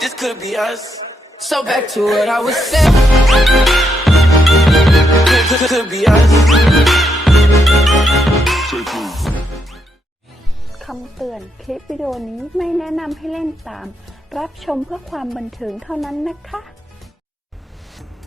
this could be us. So back to what I was saying. Could, could, could be us. คำเตือนคลิปวิดีโอนี้ไม่แนะนำให้เล่นตาม รับชมเพื่อความบันเทิงเท่านั้นนะคะ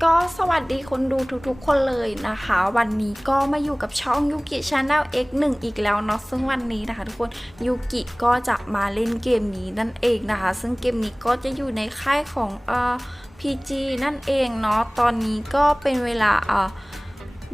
ก็สวัสดีคนดูทุกๆ คนเลยนะคะ วันนี้ก็มาอยู่กับช่องยูกิชาแนล X1 อีกแล้วเนาะซึ่งวันนี้นะคะ ทุกคนยูกิก็จะมาเล่นเกมนี้นั่นเองนะคะ ซึ่งเกมนี้ก็จะอยู่ในค่ายของเอ่อ PG นั่นเองเนาะตอนนี้ก็เป็นเวลาเอ่อ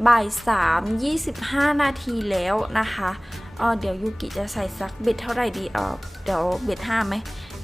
บ่าย3 25 นาทีแล้วนะคะเออเดี๋ยวยูกิจะใส่สักเบ็ดเท่าไหร่ดีเออเดี๋ยวเบ็ด5ไหม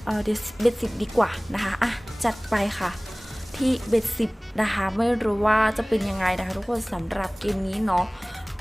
เออเดี๋ยวเบ็ด10ดีกว่านะคะอะจัดไปค่ะ ที่เบ็ดสิบนะคะ ไม่รู้ว่าจะเป็นยังไงนะคะ ทุกคนสำหรับเกมนี้เนาะ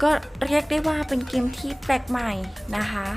ก็เรียกได้ว่าเป็นเกมที่แปลกใหม่นะคะ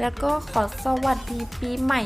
แล้วก็ขอสวัสดีปีใหม่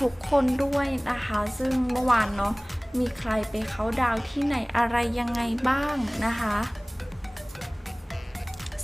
ทุกๆคนด้วยนะคะ ซึ่งเมื่อวานเนาะมีใครไปเขาดาวที่ไหนอะไรยังไงบ้างนะคะ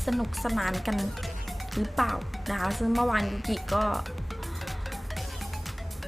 สนุกสนานกันหรือเปล่านะคะ ซึ่งเมื่อวานยูกิก็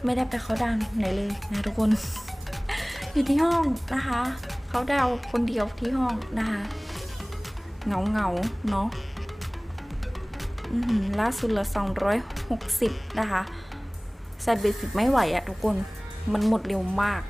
ไม่ได้ไปเขาดาวไหนเลยนะทุกคน อยู่ที่ห้องนะคะ เขาเดาคนเดียวที่ห้องนะคะ เงาเงาเนาะอื้อหือล่าสุดเหละ260 นะคะใส่เบสิกไม่ไหวอะทุกคน มันหมดเร็วมาก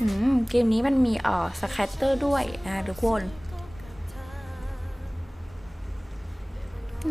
อืมเกมนี้มันมีเอ่อสแคตเตอร์ด้วยนะทุกคน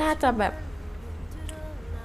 น่าจะแบบ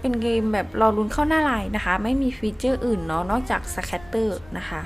เป็นเกมแบบรอลุ้นเข้าหน้าไลน์นะคะ ไม่มีฟีเจอร์อื่นเนาะนอกจากสแคตเตอร์นะคะ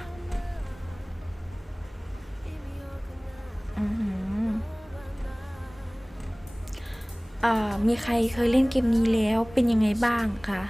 มีใครเคยเล่นเกมนี้แล้วเป็นยังไงบ้างคะ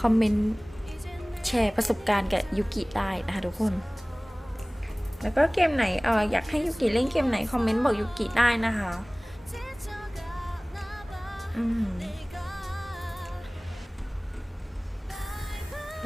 คอมเมนต์แชร์ประสบการณ์กับยุกิได้นะคะทุกคน แล้วก็เกมไหนเอออยากให้ยุกิเล่นเกมไหน คอมเมนต์บอกยุกิได้นะคะ อืม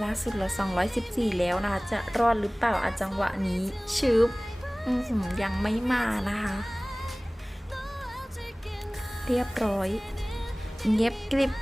ล่าสุดเรา214 แล้วนะคะ จะรอดหรือเปล่าอาจังหวะนี้ชืบยังไม่มานะคะ เรียบร้อยเงียบกริบ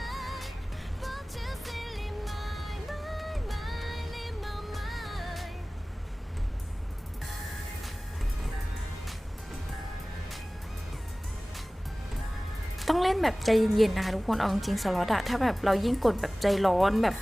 ต้องเล่นแบบใจเย็นๆนะคะทุกคนเอาจริงๆสล็อตอะถ้าแบบเรายิ่งกดแบบใจร้อนแบบ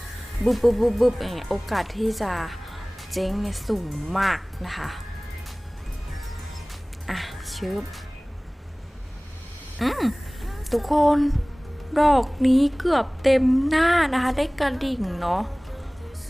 บุบบุบบุบบุบอย่างเงี้ยโอกาสที่จะเจ๊งเนี่ยสูงมากนะคะ อะชืบอืมทุกคนดอกนี้เกือบเต็มหน้านะคะ ได้กระดิ่งเนาะ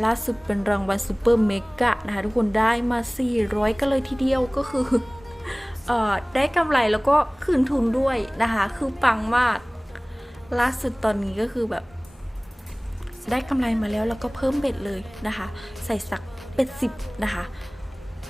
ล่าสุดเป็นรางวัลซูเปอร์เมกะนะคะ ทุกคนได้มา 400กันเลยทีเดียวก็คือเอ่อได้กำไรแล้วก็คืนทุนด้วยนะคะ คือปังมาก ล่าสุดตอนนี้ก็คือแบบ ได้กำไรมาแล้วแล้วก็เพิ่มเบ็ดเลยนะคะ ใส่สักเป็ดสิบนะคะ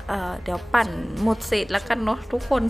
เเดี๋ยวปั่นหมดเศษแล้วกันเนาะทุกคน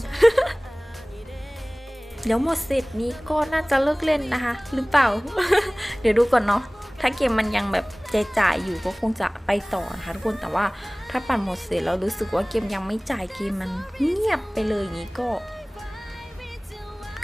เดี๋ยวหมดเศษนี้ก็น่าจะเลิกเล่นนะคะ หรือเปล่า เดี๋ยวดูก่อนเนาะถ้าเกมมันยังแบบใจจ่ายอยู่ก็คงจะไปต่อนะคะทุกคนแต่ว่าถ้าปั่นหมดเสร็จแล้วรู้สึกว่าเกมยังไม่จ่ายเกมมันเงียบไปเลยอย่างนี้ก็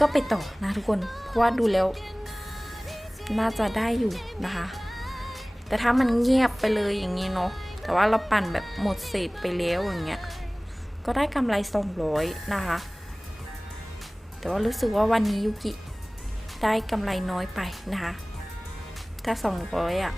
ก็ไปต่อนะทุกคน เพราะว่าดูแล้ว น่าจะได้อยู่นะคะ แต่ถ้ามันเงียบไปเลยอย่างนี้เนาะแต่ว่าเราปั่นแบบหมดเศษไปแล้วอย่างเงี้ยก็ได้กำไร200นะคะ แต่ว่ารู้สึกว่าวันนี้ยูกิได้กำไรน้อยไปนะคะ ถ้า 200อะ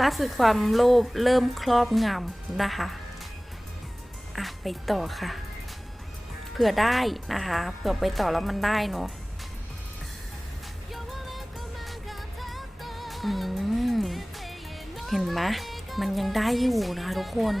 ล่าสุดความโลภเริ่มครอบงำนะคะ อะ ไปต่อค่ะ เผื่อได้นะคะ เผื่อไปต่อแล้วมันได้เนาะอืม เห็นไหมมันยังได้อยู่นะคะทุกคน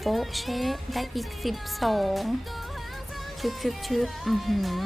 โป๊ะเชะได้อีกสิบสองชึบชึบชึบอือหือ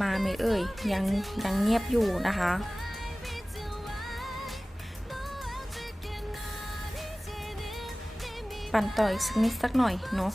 มาไหมเอ่ย ยังยังเงียบอยู่นะคะ ปั่นต่ออีกสักนิดสักหน่อยเนาะ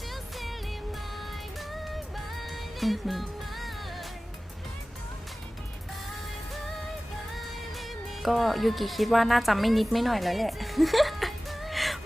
ก็ยูกิคิดว่าน่าจะไม่นิดไม่หน่อยแล้วแหละ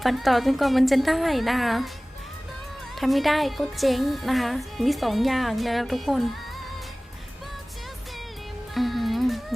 ปั่นต่อจนกว่ามันจะได้นะคะ ถ้าไม่ได้ก็เจ๊งนะคะ มีสองอย่างนะคะทุกคน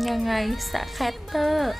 ยังไงสแคตเตอร์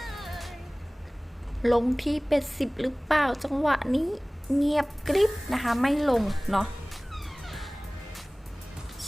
ลงที่เป็ดสิบหรือเปล่าจังหวะนี้เงียบกริบนะคะ ไม่ลงเนาะ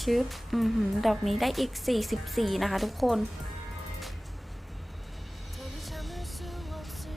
ชึบอือหือดอกนี้ได้อีก 44 นะคะทุกคน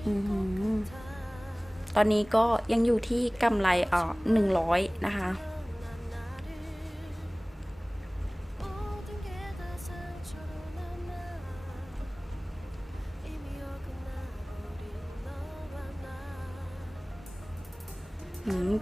อือหือตอนนี้ก็ยังอยู่ที่กำไรเอ่อหนึ่งร้อยนะคะ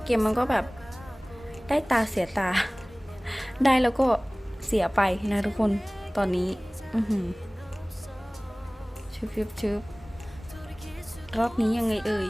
เกมมันก็แบบได้ตาเสียตา ได้แล้วก็เสียไปนะทุกคนตอนนี้ อือหือชุบชุบชุบรอบนี้ยังไงเอ่ย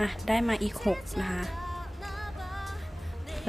อะ ได้มาอีกหกนะคะ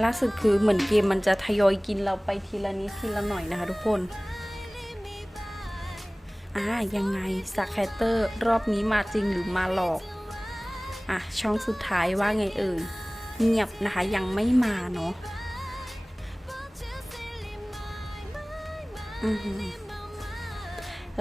ล่าสุดคือเหมือนเกมมันจะทยอยกินเราไปทีละนิดทีละหน่อยนะคะทุกคน อ่ายังไงสแคตเตอร์รอบนี้มาจริงหรือมาหลอก อะ ช่องสุดท้ายว่าไงเอ่ย เงียบนะคะยังไม่มาเนาะ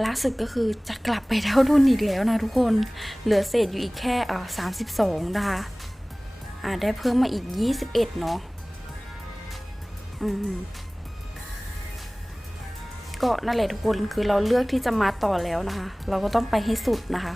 ล่าสุดก็คือจะกลับไปเท่าทุนอีกแล้วนะทุกคน เหลือเศษอยู่อีกแค่อ่าสามสิบสองนะคะอ่าได้เพิ่มมาอีกยี่สิบเอ็ดเนาะอือหือก็นั่นแหละทุกคนคือเราเลือกที่จะมาต่อแล้วนะคะ เราก็ต้องไปให้สุดนะคะ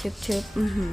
ชึบชึบอือหือ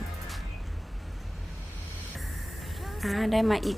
อ่าได้มาอีก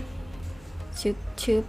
13ชึบชึบ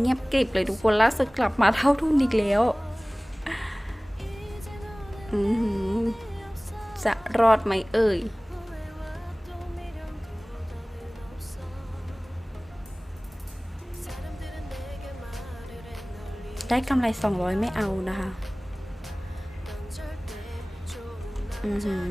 เงียบกริบเลยทุกคนล่าสุดกลับมาเท่าทุนอีกแล้วจะรอดไหมเอ่ยได้กำไร 200 ไม่เอานะคะ อือหือ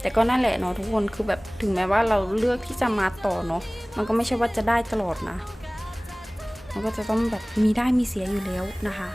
แต่ก็นั่นแหละเนาะทุกคน คือแบบถึงแม้ว่าเราเลือกที่จะมาต่อเนาะ มันก็ไม่ใช่ว่าจะได้ตลอดนะ มันก็จะต้องแบบมีได้มีเสียอยู่แล้วนะคะ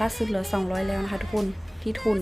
ล่าสุดเหลือ 200 แล้วนะคะทุกคนที่ทุน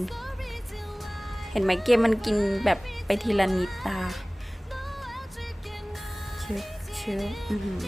เห็นไหมเกมมันกินแบบไปทีละนิดนะคะเชื้อเชื้ออือ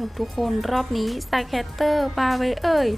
หืออ้าวทุกคนรอบนี้สตาร์แคตเตอร์มาไว้เอ่ย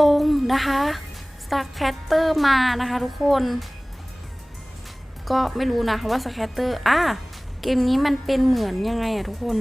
ลงนะคะสตาร์แคตเตอร์มานะคะทุกคน ก็ไม่รู้นะว่าสตาร์แคตเตอร์อะเกมนี้มันเป็นเหมือนยังไงอะทุกคน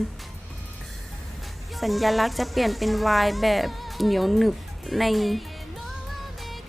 สัญลักษณ์จะเปลี่ยนเป็น Y แบบเหนียวหนึบใน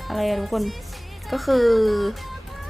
อะไรอะทุกคน ก็คือ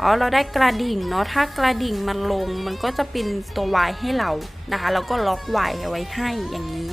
อ๋อเราได้กระดิ่งเนาะถ้ากระดิ่งมันลงมันก็จะเป็นตัว Y ให้เรานะคะ แล้วก็ล็อก Y เอาไว้ให้อย่างนี้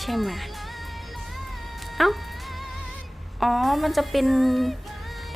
ใช่ไหมเอ้า อ๋อ มันจะเป็น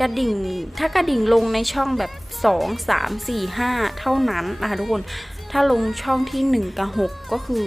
กระดิ่ง ถ้ากระดิ่งลงในช่องแบบ 2 3 4 5 เท่านั้นนะคะทุกคน ถ้าลงช่องที่ 1 กับ 6 ก็คือ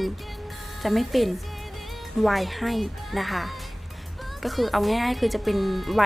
จะไม่เป็น Y ให้นะคะ ก็คือเอาง่ายๆคือจะเป็น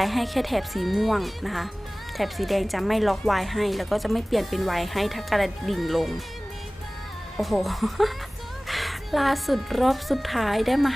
Y ให้แค่แถบสีม่วงนะคะแถบสีแดงจะไม่ล็อก Y ให้ แล้วก็จะไม่เปลี่ยนเป็น Y ให้ถ้ากระดิ่งลง โอ้โห ล่าสุดรอบสุดท้ายได้มา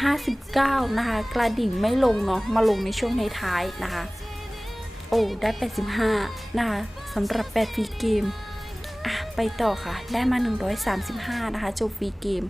59 นะคะ กระดิ่งไม่ลงเนาะมาลงในช่วงในท้ายนะคะ โอ้ ได้ 85 นะคะสำหรับ 8 ฟรีเกมอะไปต่อค่ะ ได้มา 135 นะคะ จบฟรีเกม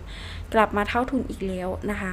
กลับมาเท่าทุนอีกแล้วนะคะ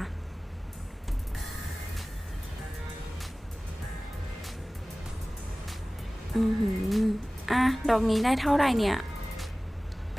อือหืออะ ดอกนี้ได้เท่าไหร่เนี่ย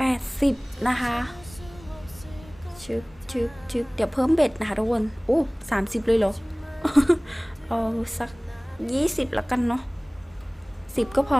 80 นะคะชึบ ชึบชึบเดี๋ยวเพิ่มเบ็ดนะคะทุกคนโอ้สามสิบเลยเหรอ เอาสักยี่สิบแล้วกันเนาะสิบก็พอ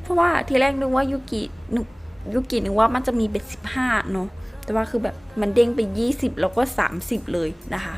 เพราะว่าทีแรกนึกว่ายูกินึกยูกินึกว่ามันจะมีเบ็ดสิบห้าเนาะแต่ว่าคือแบบมันเด้งไปยี่สิบแล้วก็สามสิบเลยนะคะ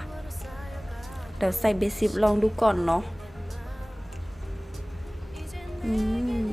เดี๋ยวใส่เบ็ดสิบลองดูก่อนเนาะ อืม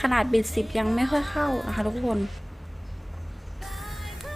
ขนาดเบ็ดสิบยังไม่ค่อยเข้านะคะทุกคน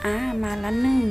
อ่ามาละหนึ่ง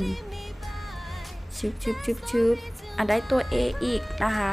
ชึบชึบชึบชึบอะได้ตัว A อีกนะคะ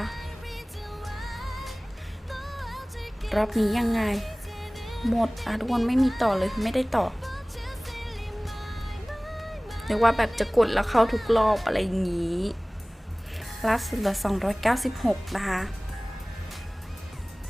รอบนี้ยังไง หมดอะทุกคนไม่มีต่อเลยไม่ได้ต่อเรียกว่าแบบจะกดแล้วเข้าทุกรอบอะไรอย่างนี้ล่าสุดเหลือ296 นะคะ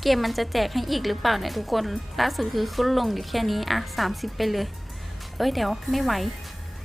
เกมมันจะแจกให้อีกหรือเปล่าเนี่ยทุกคน ล่าสุดคือขึ้นลงอยู่แค่นี้ อะ 30 ไปเลย เอ้ยเดี๋ยวไม่ไหว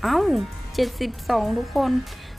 เอ้า 72 ทุกคน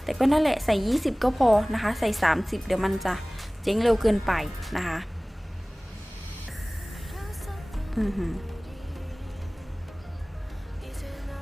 แต่ก็นั่นแหละใส่ 20 ก็พอนะคะ ใส่ 30 เดี๋ยวมันจะเจ๊งเร็วเกินไปนะคะ อือหือ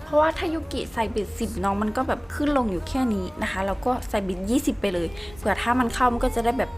เพราะว่าถ้ายุกิใส่บิดสิบน้องมันก็แบบขึ้นลงอยู่แค่นี้นะคะ แล้วก็ใส่บิดยี่สิบไปเลย เผื่อถ้ามันเข้ามันก็จะได้แบบ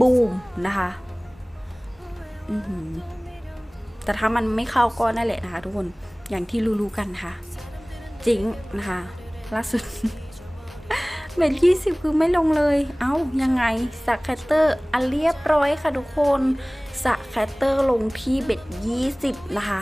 บูมนะคะ แต่ถ้ามันไม่เข้าก็นั่นแหละนะคะ ทุกคนอย่างที่รู้ๆกันค่ะ จริงนะคะล่าสุดเบ็ดยี่สิบคือไม่ลงเลย เอ้า ยังไงสักแคตเตอร์อันเรียบร้อยค่ะทุกคนสักแคตเตอร์ลงที่เบ็ดยี่สิบนะคะ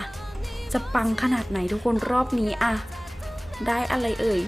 จะปังขนาดไหนทุกคนรอบนี้อะได้อะไรเอ่ย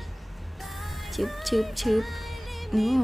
ชึบชึบชึบอืม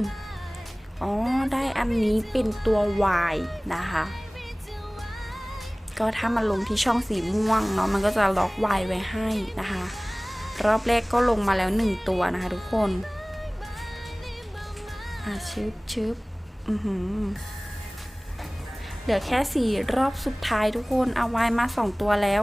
อ๋อ ได้อันนี้เป็นตัว Y นะคะ ก็ถ้ามันลงที่ช่องสีม่วงเนาะมันก็จะล็อก Y ไว้ให้นะคะ รอบแรกก็ลงมาแล้วหนึ่งตัวนะคะทุกคนอะชึบชึบอือหือเหลือแค่สี่รอบสุดท้ายทุกคนเอาไว้มาสองตัวแล้ว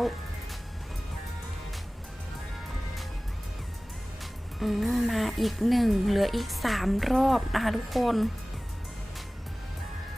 มมาอีกหนึ่งเหลืออีกสามรอบนะคะทุกคน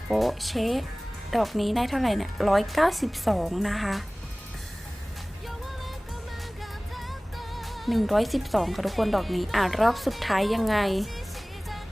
โป๊ะเชะ ดอกนี้ได้เท่าไหร่เนี่ยร้อยเก้าสิบสองนะคะหนึ่งร้อยสิบสองค่ะทุกคนดอกนี้ อะรอบสุดท้ายยังไง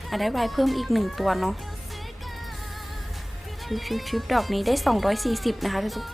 อะได้ไวเพิ่มอีกหนึ่งตัวเนาะชิบชิบชิบดอกนี้ได้240นะคะทุก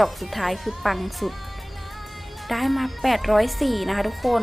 ดอกสุดท้ายคือปังสุด ได้มา804นะคะทุกคน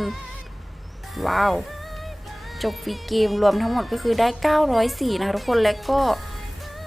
ว้าวจบฟรีเกมรวมทั้งหมดก็คือได้ 904 นะคะทุกคนและก็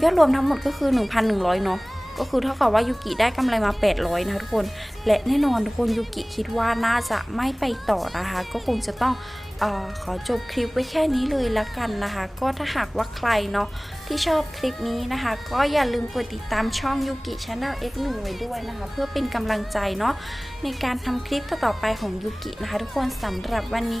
ยอดรวมทั้งหมดก็คือ 1,100 เนาะก็คือเท่ากับว่ายูกิได้กำไรมา 800นะคะทุกคน และแน่นอนทุกคนยูกิคิดว่าน่าจะไม่ไปต่อนะคะ ก็คงจะต้องออขอจบคลิปไว้แค่นี้เลยละกันนะคะ ก็ถ้าหากว่าใครเนาะที่ชอบคลิปนี้นะคะ ก็อย่าลืมกดติดตามช่องยูกิชาแนล X1 ไว้ด้วยนะคะ เพื่อเป็นกำลังใจเนาะในการทำคลิปต่อๆไปของยูกินะคะ ทุกคนสำหรับวันนี้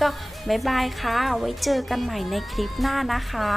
ก็บ๊ายบายค่ะ ไว้เจอกันใหม่ในคลิปหน้านะคะ